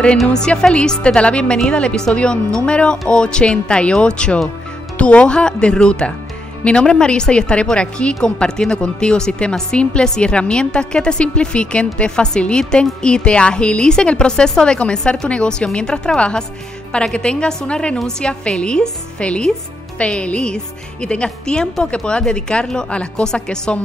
Renuncia Feliz te da la bienvenida al episodio número 88, Tu hoja de ruta. Mi nombre es Marisa y estaré por aquí compartiendo contigo sistemas simples y herramientas que te simplifiquen, te faciliten y te agilicen el proceso de comenzar tu negocio mientras trabajas para que tengas una renuncia feliz, feliz, feliz y tengas tiempo que puedas dedicarlo a las cosas que son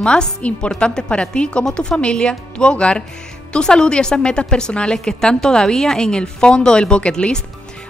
más importantes para ti como tu familia, tu hogar, tu salud y esas metas personales que están todavía en el fondo del bucket list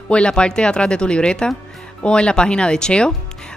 o en la parte de atrás de tu libreta o en la página de Cheo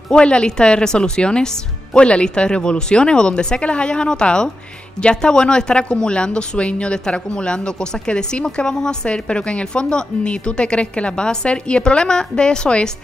o en la lista de resoluciones o en la lista de revoluciones o donde sea que las hayas anotado, ya está bueno de estar acumulando sueños, de estar acumulando cosas que decimos que vamos a hacer, pero que en el fondo ni tú te crees que las vas a hacer. Y el problema de eso es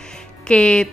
que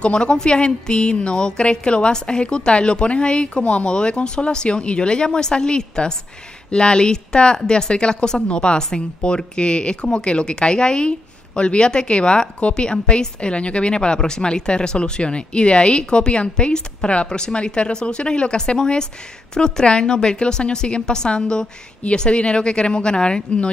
como no confías en ti, no crees que lo vas a ejecutar, lo pones ahí como a modo de consolación y yo le llamo a esas listas la lista de hacer que las cosas no pasen, porque es como que lo que caiga ahí, olvídate que va copy and paste el año que viene para la próxima lista de resoluciones. Y de ahí copy and paste para la próxima lista de resoluciones. Y lo que hacemos es frustrarnos, ver que los años siguen pasando y ese dinero que queremos ganar no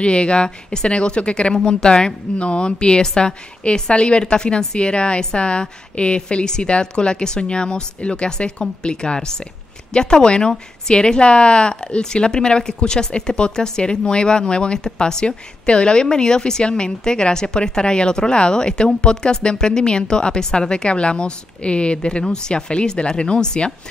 llega, ese negocio que queremos montar no empieza, esa libertad financiera, esa eh, felicidad con la que soñamos, lo que hace es complicarse ya está bueno. Si eres la, si es la primera vez que escuchas este podcast, si eres nueva, nuevo en este espacio, te doy la bienvenida oficialmente. Gracias por estar ahí al otro lado. Este es un podcast de emprendimiento, a pesar de que hablamos eh, de renuncia feliz, de la renuncia.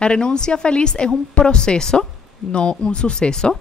La renuncia feliz es un proceso, no un suceso.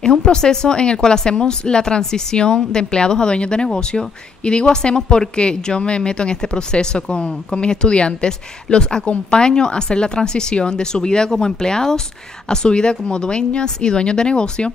Es un proceso en el cual hacemos la transición de empleados a dueños de negocio y digo hacemos porque yo me meto en este proceso con, con mis estudiantes, los acompaño a hacer la transición de su vida como empleados a su vida como dueñas y dueños de negocio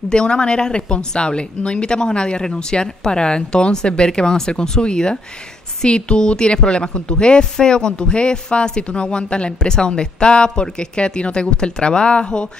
de una manera responsable. No invitamos a nadie a renunciar para entonces ver qué van a hacer con su vida. Si tú tienes problemas con tu jefe o con tu jefa, si tú no aguantas la empresa donde estás porque es que a ti no te gusta el trabajo,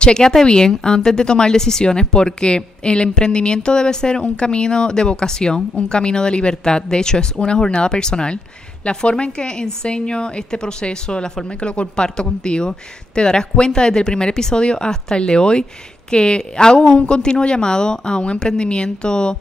chequéate bien antes de tomar decisiones porque el emprendimiento debe ser un camino de vocación, un camino de libertad. De hecho, es una jornada personal. La forma en que enseño este proceso, la forma en que lo comparto contigo, te darás cuenta desde el primer episodio hasta el de hoy que hago un continuo llamado a un emprendimiento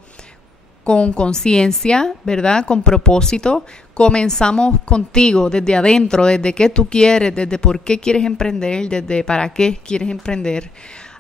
con conciencia, ¿verdad? Con propósito. Comenzamos contigo desde adentro, desde qué tú quieres, desde por qué quieres emprender, desde para qué quieres emprender,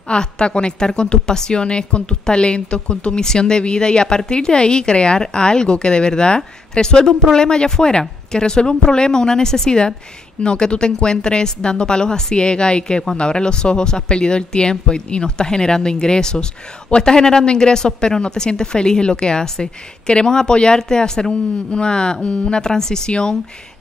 hasta conectar con tus pasiones, con tus talentos, con tu misión de vida y a partir de ahí crear algo que de verdad resuelva un problema allá afuera que resuelva un problema, una necesidad, no que tú te encuentres dando palos a ciega y que cuando abres los ojos has perdido el tiempo y, no estás generando ingresos. O estás generando ingresos pero no te sientes feliz en lo que haces. Queremos apoyarte a hacer una, una transición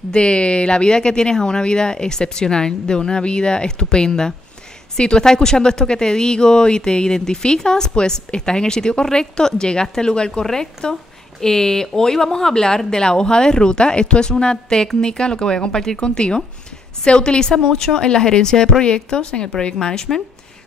de la vida que tienes a una vida excepcional, de una vida estupenda. Si tú estás escuchando esto que te digo y te identificas, pues estás en el sitio correcto, llegaste al lugar correcto eh, hoy vamos a hablar de la hoja de ruta. Esto es una técnica, lo que voy a compartir contigo. Se utiliza mucho en la gerencia de proyectos, en el project management.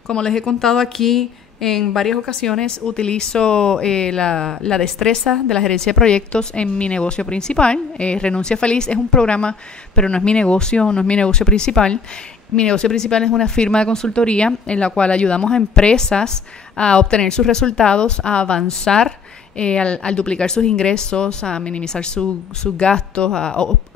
Como les he contado aquí en varias ocasiones, utilizo eh, la, destreza de la gerencia de proyectos en mi negocio principal. Eh, Renuncia Feliz es un programa, pero no es mi negocio, no es mi negocio principal. Mi negocio principal es una firma de consultoría en la cual ayudamos a empresas a obtener sus resultados, a avanzar eh, al, duplicar sus ingresos, a minimizar sus gastos, a,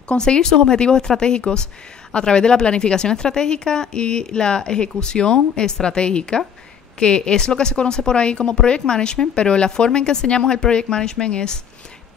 conseguir sus objetivos estratégicos a través de la planificación estratégica y la ejecución estratégica, que es lo que se conoce por ahí como project management, pero la forma en que enseñamos el project management es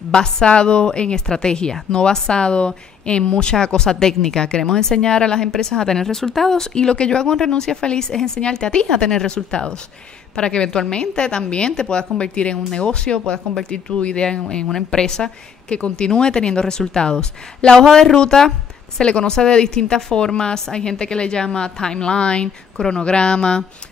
basado en estrategia, no basado en mucha cosa técnica. Queremos enseñar a las empresas a tener resultados y lo que yo hago en Renuncia Feliz es enseñarte a ti a tener resultados para que eventualmente también te puedas convertir en un negocio, puedas convertir tu idea en, una empresa que continúe teniendo resultados. La hoja de ruta se le conoce de distintas formas. Hay gente que le llama timeline, cronograma,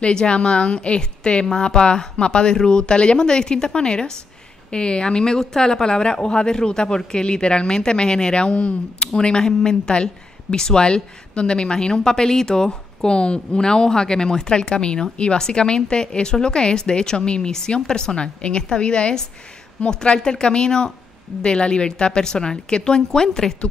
le llaman este mapa, mapa de ruta, le llaman de distintas maneras. Eh, a mí me gusta la palabra hoja de ruta porque literalmente me genera una imagen mental, visual, donde me imagino un papelito con una hoja que me muestra el camino y básicamente eso es lo que es, de hecho mi misión personal en esta vida es mostrarte el camino de la libertad personal, que tú encuentres tu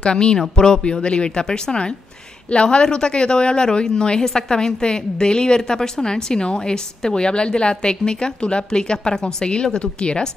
camino propio de libertad personal. La hoja de ruta que yo te voy a hablar hoy no es exactamente de libertad personal, sino es, te voy a hablar de la técnica, tú la aplicas para conseguir lo que tú quieras.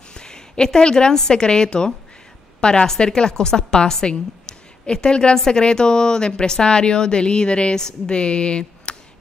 Este es el gran secreto para hacer que las cosas pasen. Este es el gran secreto de empresarios, de líderes, de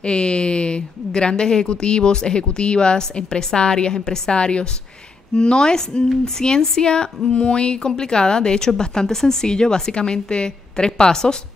eh, grandes ejecutivos, ejecutivas, empresarias, empresarios. No es ciencia muy complicada, de hecho es bastante sencillo, básicamente tres pasos.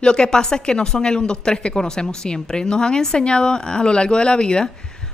Lo que pasa es que no son el 1, 2, 3 que conocemos siempre. Nos han enseñado a lo largo de la vida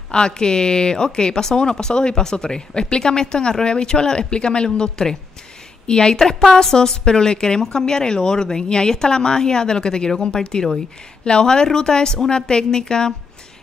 a que, ok, paso 1, paso 2 y paso 3. Explícame esto en arroz de bichola, explícame el 1, 2, 3. Y hay tres pasos, pero le queremos cambiar el orden. Y ahí está la magia de lo que te quiero compartir hoy. La hoja de ruta es una técnica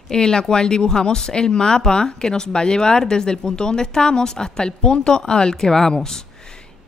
en la cual dibujamos el mapa que nos va a llevar desde el punto donde estamos hasta el punto al que vamos.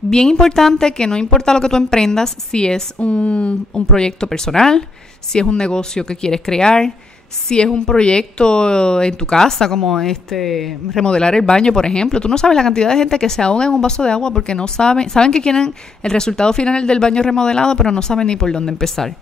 Bien importante que no importa lo que tú emprendas, si es un proyecto personal, si es un negocio que quieres crear, si es un proyecto en tu casa, como este remodelar el baño, por ejemplo, tú no sabes la cantidad de gente que se ahoga en un vaso de agua porque no saben, saben que quieren el resultado final del baño remodelado, pero no saben ni por dónde empezar.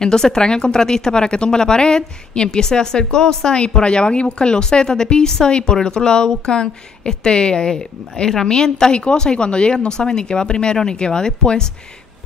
Entonces traen al contratista para que tumba la pared y empiece a hacer cosas y por allá van y buscan losetas de piso y por el otro lado buscan este eh, herramientas y cosas y cuando llegan no saben ni qué va primero ni qué va después.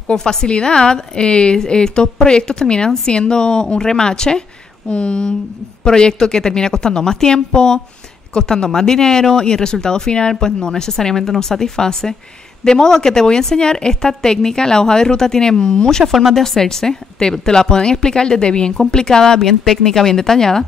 Con facilidad eh, estos proyectos terminan siendo un remache un proyecto que termina costando más tiempo, costando más dinero y el resultado final pues no necesariamente nos satisface. De modo que te voy a enseñar esta técnica. La hoja de ruta tiene muchas formas de hacerse. Te, la pueden explicar desde bien complicada, bien técnica, bien detallada,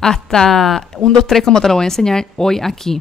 hasta un, dos, tres, como te lo voy a enseñar hoy aquí.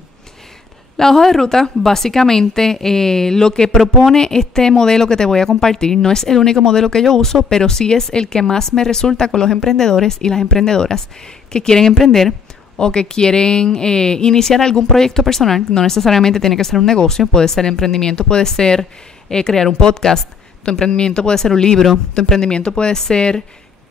La hoja de ruta, básicamente, eh, lo que propone este modelo que te voy a compartir, no es el único modelo que yo uso, pero sí es el que más me resulta con los emprendedores y las emprendedoras que quieren emprender o que quieren eh, iniciar algún proyecto personal. No necesariamente tiene que ser un negocio, puede ser emprendimiento, puede ser eh, crear un podcast, tu emprendimiento puede ser un libro, tu emprendimiento puede ser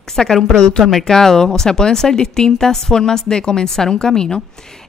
sacar un producto al mercado, o sea, pueden ser distintas formas de comenzar un camino.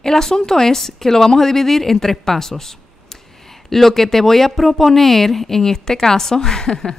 El asunto es que lo vamos a dividir en tres pasos. Lo que te voy a proponer en este caso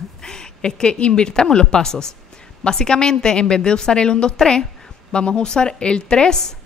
es que invirtamos los pasos. Básicamente, en vez de usar el 1, 2, 3, vamos a usar el 3,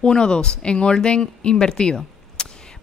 1, 2 en orden invertido.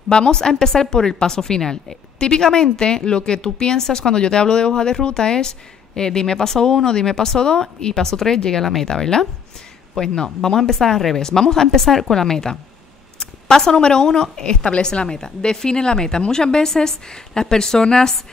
Vamos a empezar por el paso final. Típicamente, lo que tú piensas cuando yo te hablo de hoja de ruta es eh, dime paso uno, dime paso dos y paso tres llegue a la meta, ¿verdad? Pues no, vamos a empezar al revés. Vamos a empezar con la meta. Paso número uno, establece la meta, define la meta. Muchas veces las personas,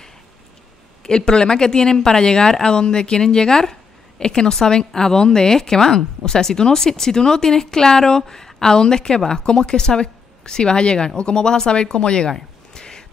el problema que tienen para llegar a donde quieren llegar es que no saben a dónde es que van. O sea, si tú no, si tú no tienes claro a dónde es que vas, ¿cómo es que sabes si vas a llegar? ¿O cómo vas a saber cómo llegar?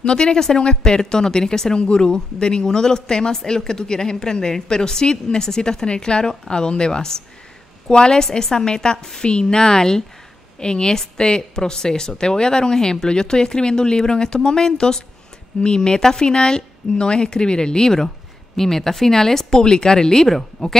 No tienes que ser un experto, no tienes que ser un gurú de ninguno de los temas en los que tú quieras emprender, pero sí necesitas tener claro a dónde vas. ¿Cuál es esa meta final en este proceso? Te voy a dar un ejemplo. Yo estoy escribiendo un libro en estos momentos. Mi meta final no es escribir el libro. Mi meta final es publicar el libro, ¿ok?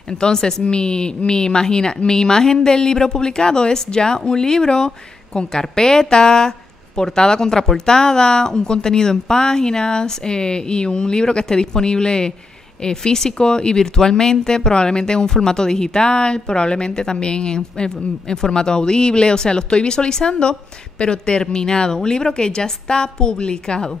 Entonces, mi, mi, mi imagen del libro publicado es ya un libro con carpeta, portada contra portada, un contenido en páginas eh, y un libro que esté disponible eh, físico y virtualmente, probablemente en un formato digital, probablemente también en, formato audible, o sea, lo estoy visualizando, pero terminado, un libro que ya está publicado.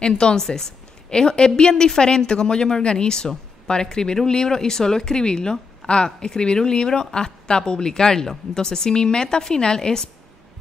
Entonces, es, es bien diferente cómo yo me organizo para escribir un libro y solo escribirlo a escribir un libro hasta publicarlo. Entonces, si mi meta final es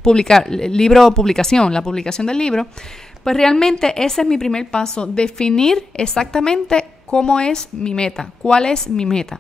publicar, el libro publicación, la publicación del libro, pues realmente ese es mi primer paso, definir exactamente cómo es mi meta, cuál es mi meta.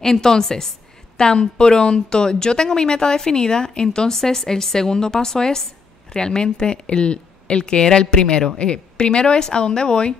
Entonces, tan pronto yo tengo mi meta definida, entonces el segundo paso es realmente el, que era el primero. Eh, primero es a dónde voy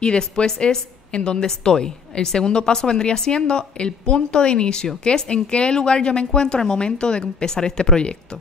y después es en dónde estoy. El segundo paso vendría siendo el punto de inicio, que es en qué lugar yo me encuentro al momento de empezar este proyecto.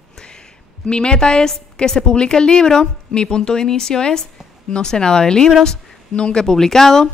Mi meta es que se publique el libro. Mi punto de inicio es, no sé nada de libros, nunca he publicado,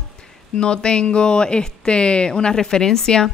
no tengo este, una referencia.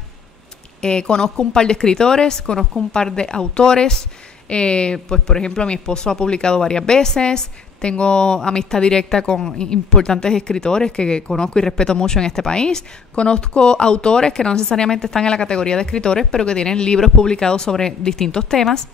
Eh, conozco un par de escritores, conozco un par de autores, Eh, pues, por ejemplo, mi esposo ha publicado varias veces. Tengo amistad directa con importantes escritores que conozco y respeto mucho en este país. Conozco autores que no necesariamente están en la categoría de escritores, pero que tienen libros publicados sobre distintos temas.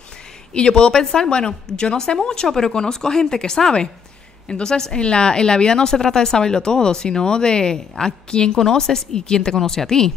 Y yo puedo pensar, bueno, yo no sé mucho, pero conozco gente que sabe. Entonces, en la, en la vida no se trata de saberlo todo, sino de a quién conoces y quién te conoce a ti.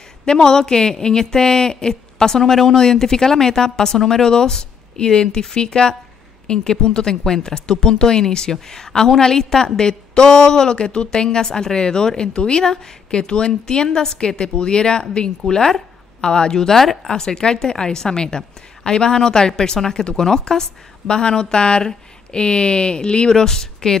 De modo que en este paso número uno, identifica la meta. Paso número dos, identifica en qué punto te encuentras, tu punto de inicio. Haz una lista de todo lo que tú tengas alrededor en tu vida que tú entiendas que te pudiera vincular a ayudar a acercarte a esa meta. Ahí vas a anotar personas que tú conozcas, vas a anotar eh, libros que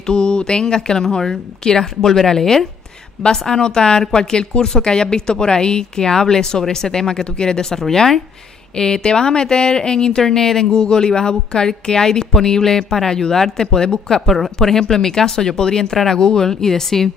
tú tengas que a lo mejor quieras volver a leer. Vas a anotar cualquier curso que hayas visto por ahí que hable sobre ese tema que tú quieres desarrollar. Eh, te vas a meter en internet, en Google y vas a buscar qué hay disponible para ayudarte. Puedes buscar, por, por ejemplo, en mi caso, yo podría entrar a Google y decir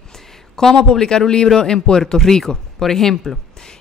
cómo publicar un libro en Puerto Rico, por ejemplo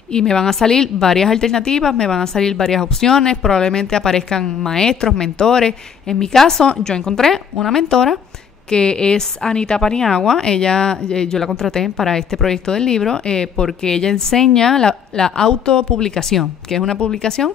y me van a salir varias alternativas, me van a salir varias opciones, probablemente aparezcan maestros, mentores. En mi caso, yo encontré una mentora que es Anita Paniagua. Ella, eh, yo la contraté para este proyecto del libro eh, porque ella enseña la, autopublicación, que es una publicación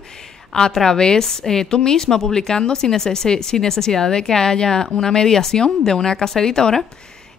a través, eh, tú misma publicando sin, sin necesidad de que haya una mediación de una casa editora.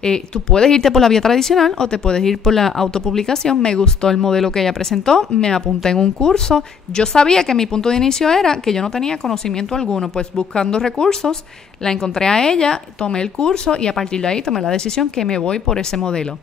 Eh, tú puedes irte por la vía tradicional o te puedes ir por la autopublicación. Me gustó el modelo que ella presentó, me apunté en un curso. Yo sabía que mi punto de inicio era que yo no tenía conocimiento alguno, pues buscando recursos, la encontré a ella, tomé el curso y a partir de ahí tomé la decisión que me voy por ese modelo.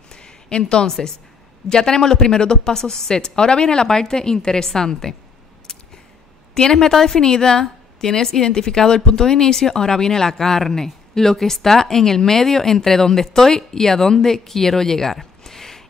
Entonces, ya tenemos los primeros dos pasos set. Ahora viene la parte interesante. Tienes meta definida, tienes identificado el punto de inicio, ahora viene la carne lo que está en el medio entre donde estoy y a dónde quiero llegar.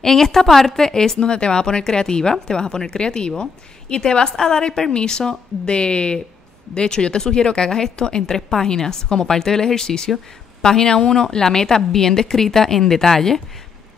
En esta parte es donde te vas a poner creativa, te vas a poner creativo y te vas a dar el permiso de, de hecho yo te sugiero que hagas esto en tres páginas como parte del ejercicio. Página 1, la meta bien descrita en detalle.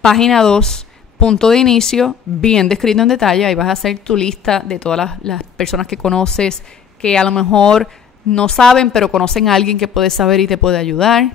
Página 2, punto de inicio bien descrito en detalle. Ahí vas a hacer tu lista de todas las, las personas que conoces, que a lo mejor no saben, pero conocen a alguien que puede saber y te puede ayudar.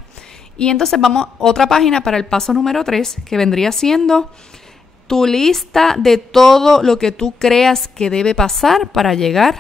Y entonces vamos a otra página para el paso número 3, que vendría siendo tu lista de todo lo que tú creas que debe pasar para llegar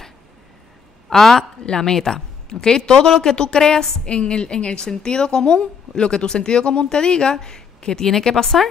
a la meta. ¿Ok? Todo lo que tú creas en el, en el sentido común, lo que tu sentido común te diga que tiene que pasar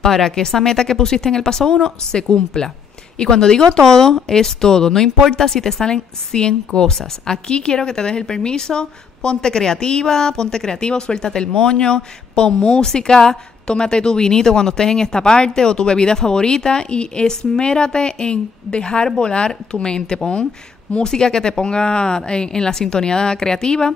para que esa meta que pusiste en el paso 1 se cumpla. Y cuando digo todo, es todo. No importa si te salen 100 cosas. Aquí quiero que te des el permiso. Ponte creativa, ponte creativo, suéltate el moño, pon música, tómate tu vinito cuando estés en esta parte o tu bebida favorita y esmérate en dejar volar tu mente. Pon música que te ponga en, en la sintonía creativa.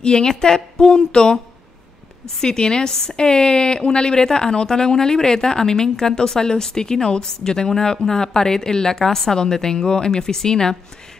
Y en este punto si tienes eh, una libreta, anótalo en una libreta. A mí me encanta usar los sticky notes. Yo tengo una, una pared en la casa donde tengo, en mi oficina,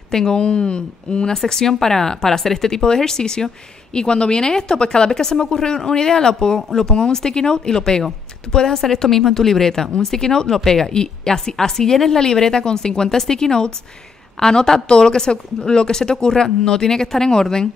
tengo un, una sección para, para, hacer este tipo de ejercicio. Y cuando viene esto, pues cada vez que se me ocurre una idea, lo pongo, lo pongo en un sticky note y lo pego. Tú puedes hacer esto mismo en tu libreta. Un sticky note lo pega. Y así, así llenes la libreta con 50 sticky notes. Anota todo lo que, se, lo que se te ocurra. No tiene que estar en orden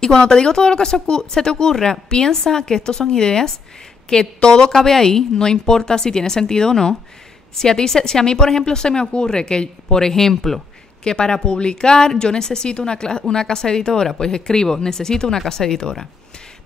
y cuando te digo todo lo que se te ocurra, piensa que estos son ideas, que todo cabe ahí, no importa si tiene sentido o no. Si a, ti si a mí, por ejemplo, se me ocurre que, por ejemplo, que para publicar yo necesito una casa editora, pues escribo, necesito una casa editora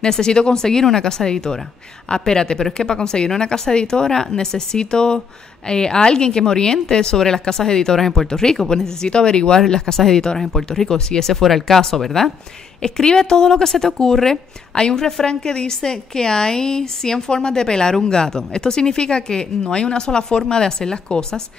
necesito conseguir una casa editora. Ah, espérate, pero es que para conseguir una casa editora necesito eh, a alguien que me oriente sobre las casas editoras en Puerto Rico. Pues necesito averiguar las casas editoras en Puerto Rico, si ese fuera el caso, ¿verdad? Escribe todo lo que se te ocurre. Hay un refrán que dice que hay 100 formas de pelar un gato. Esto significa que no hay una sola forma de hacer las cosas.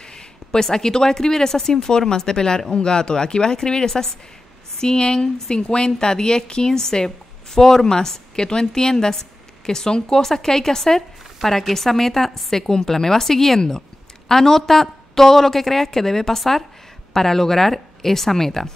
Pues aquí tú vas a escribir esas 100 formas de pelar un gato. Aquí vas a escribir esas 100, 50, 10, 15 formas que tú entiendas que son cosas que hay que hacer para que esa meta se cumpla. ¿Me vas siguiendo? Anota todo lo que creas que debe pasar para lograr esa meta.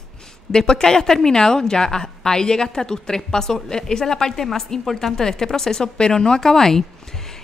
Después que hayas terminado, ya ahí llegaste a tus tres pasos. Esa es la parte más importante de este proceso, pero no acaba ahí.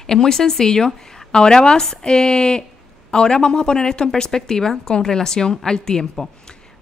Es muy sencillo. Ahora vas, eh, ahora vamos a poner esto en perspectiva con relación al tiempo.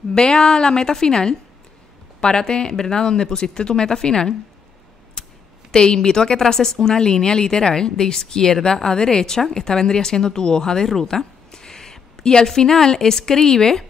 Ve a la meta final párate, ¿verdad? Donde pusiste tu meta final. Te invito a que traces una línea literal de izquierda a derecha. Esta vendría siendo tu hoja de ruta. Y al final escribe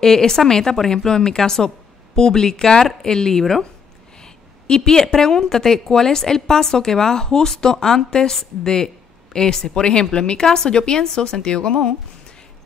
eh, esa meta, por ejemplo, en mi caso, publicar el libro. Y pregúntate cuál es el paso que va justo antes de ese. Por ejemplo, en mi caso, yo pienso, sentido común,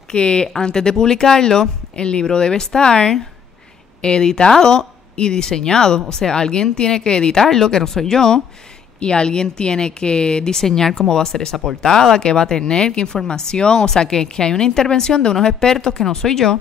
que antes de publicarlo, el libro debe estar editado y diseñado. O sea, alguien tiene que editarlo, que no soy yo, y alguien tiene que diseñar cómo va a ser esa portada, qué va a tener, qué información. O sea, que, que hay una intervención de unos expertos que no soy yo.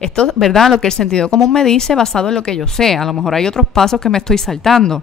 Esto, ¿verdad? Lo que el sentido común me dice basado en lo que yo sé. A lo mejor hay otros pasos que me estoy saltando.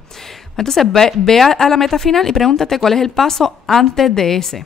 Entonces, ve, a, la meta final y pregúntate cuál es el paso antes de ese.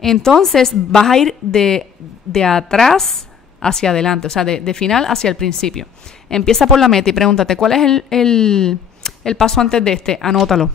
Entonces, vas a ir de, atrás hacia adelante, o sea, de, final hacia el principio. Empieza por la meta y pregúntate cuál es el, el paso antes de este, anótalo.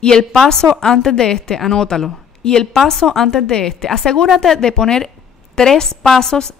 Y el paso antes de este, anótalo. Y el paso antes de este. Asegúrate de poner tres pasos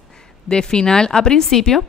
de final a principio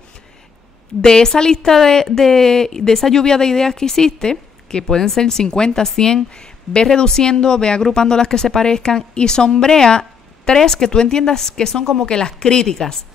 de esa lista de, de, esa lluvia de ideas que hiciste, que pueden ser 50, 100, ve reduciendo, ve agrupando las que se parezcan y sombrea tres que tú entiendas que son como que las críticas,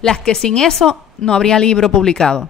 las que sin eso no habría libro publicado.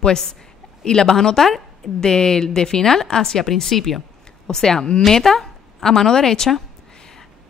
Pues, y las vas a anotar de, de final hacia principio. O sea, meta a mano derecha,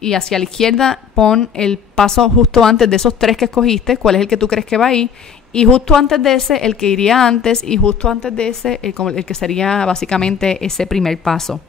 y hacia la izquierda pon el paso justo antes de esos tres que escogiste, cuál es el que tú crees que va ahí, y justo antes de ese, el que iría antes, y justo antes de ese, el, el que sería básicamente ese primer paso.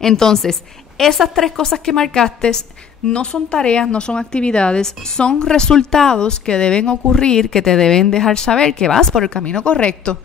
Entonces, esas tres cosas que marcaste no son tareas, no son actividades, son resultados que deben ocurrir, que te deben dejar saber que vas por el camino correcto.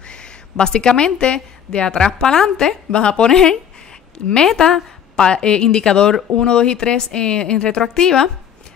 Básicamente, de atrás para adelante, vas a poner meta, eh, indicador 1, 2 y 3 eh, en retroactiva,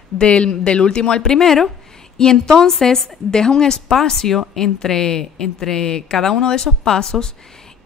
del, último al primero, y entonces deja un espacio entre, entre cada uno de esos pasos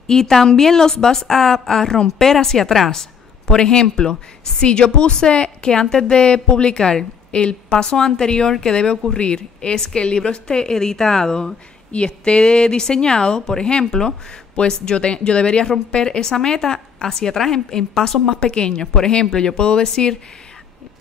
y también los vas a, a romper hacia atrás. Por ejemplo, si yo puse que antes de publicar el paso anterior que debe ocurrir es que el libro esté editado y esté diseñado, por ejemplo, pues yo, yo debería romper esa meta hacia atrás en, pasos más pequeños. Por ejemplo, yo puedo decir,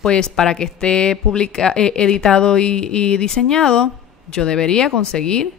pues para que esté publica, eh, editado y, diseñado, yo debería conseguir,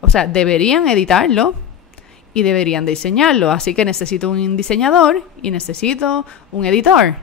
o sea, deberían editarlo y deberían diseñarlo. Así que necesito un diseñador y necesito un editor.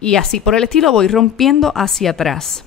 Y así por el estilo voy rompiendo hacia atrás.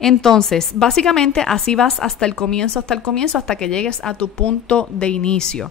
Entonces, básicamente así vas hasta el comienzo, hasta el comienzo, hasta que llegues a tu punto de inicio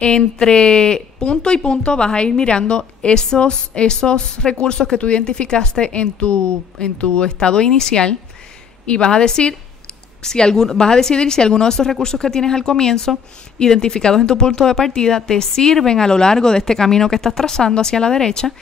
entre punto y punto vas a ir mirando esos, esos recursos que tú identificaste en tu, en tu estado inicial y vas a decir si vas a decidir si alguno de esos recursos que tienes al comienzo, identificados en tu punto de partida, te sirven a lo largo de este camino que estás trazando hacia la derecha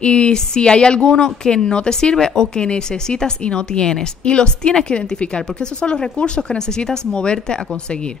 y si hay alguno que no te sirve o que necesitas y no tienes. Y los tienes que identificar porque esos son los recursos que necesitas moverte a conseguir.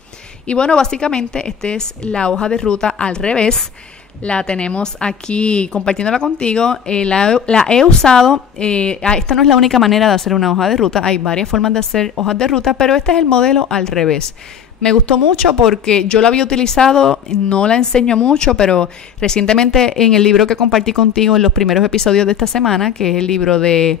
Y bueno, básicamente esta es la hoja de ruta al revés. La tenemos aquí compartiéndola contigo. Eh, la, he usado. Eh, esta no es la única manera de hacer una hoja de ruta. Hay varias formas de hacer hojas de ruta, pero este es el modelo al revés. Me gustó mucho porque yo la había utilizado, no la enseño mucho, pero recientemente en el libro que compartí contigo en los primeros episodios de esta semana, que es el libro de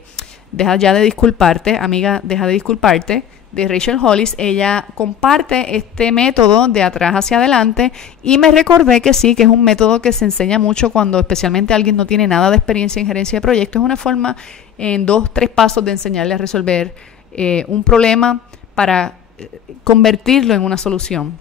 Deja ya de disculparte, amiga, deja de disculparte, de Rachel Hollis, ella comparte este método de atrás hacia adelante y me recordé que sí, que es un método que se enseña mucho cuando especialmente alguien no tiene nada de experiencia en gerencia de proyectos. Es una forma en dos, tres pasos de enseñarle a resolver eh, un problema para eh, convertirlo en una solución.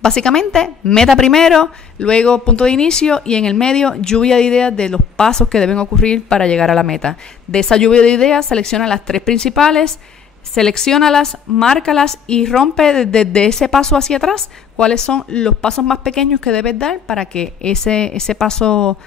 Básicamente, meta primero, luego punto de inicio y en el medio lluvia de ideas de los pasos que deben ocurrir para llegar a la meta. De esa lluvia de ideas selecciona las tres principales, seleccionalas, márcalas y rompe desde ese paso hacia atrás cuáles son los pasos más pequeños que debes dar para que ese, ese paso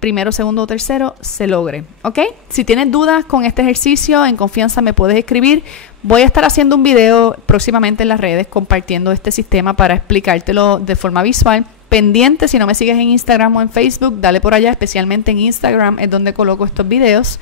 primero, segundo o tercero se logre. ¿Ok? Si tienes dudas con este ejercicio, en confianza me puedes escribir. Voy a estar haciendo un video próximamente en las redes compartiendo este sistema para explicártelo de forma visual pendiente. Si no me sigues en Instagram o en Facebook, dale por allá, especialmente en Instagram es donde coloco estos videos.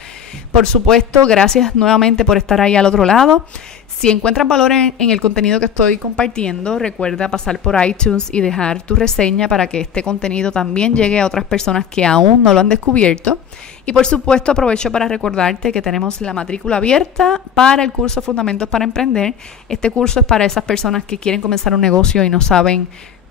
Por supuesto, gracias nuevamente por estar ahí al otro lado. Si encuentras valor en, el contenido que estoy compartiendo, recuerda pasar por iTunes y dejar tu reseña para que este contenido también llegue a otras personas que aún no lo han descubierto. Y por supuesto aprovecho para recordarte que tenemos la matrícula abierta para el curso Fundamentos para Emprender. Este curso es para esas personas que quieren comenzar un negocio y no saben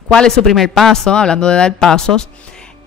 cuál es su primer paso, hablando de dar pasos.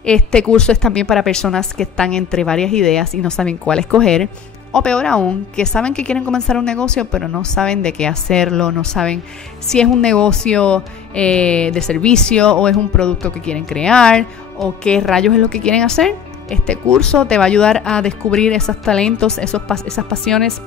Este curso es también para personas que están entre varias ideas y no saben cuál escoger. O peor aún, que saben que quieren comenzar un negocio, pero no saben de qué hacerlo, no saben si es un negocio eh, de servicio o es un producto que quieren crear o qué rayos es lo que quieren hacer. Este curso te va a ayudar a descubrir esos talentos, esos, esas pasiones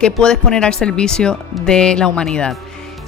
que puedes poner al servicio de la humanidad.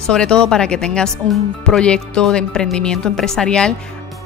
Sobre todo para que tengas un proyecto de emprendimiento empresarial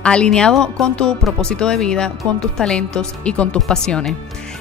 alineado con tu propósito de vida, con tus talentos y con tus pasiones.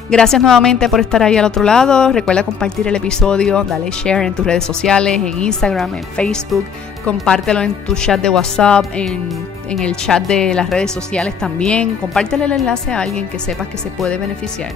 Gracias nuevamente por estar ahí al otro lado. Recuerda compartir el episodio, dale share en tus redes sociales, en Instagram, en Facebook. Compártelo en tu chat de WhatsApp, en, el chat de las redes sociales también. Compártele el enlace a alguien que sepas que se puede beneficiar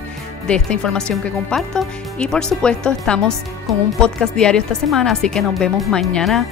de esta información que comparto. Y por supuesto, estamos con un podcast diario esta semana, así que nos vemos mañana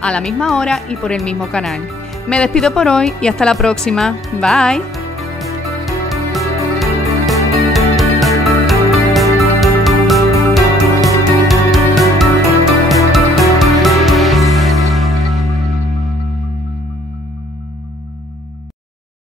a la misma hora y por el mismo canal. Me despido por hoy y hasta la próxima. Bye.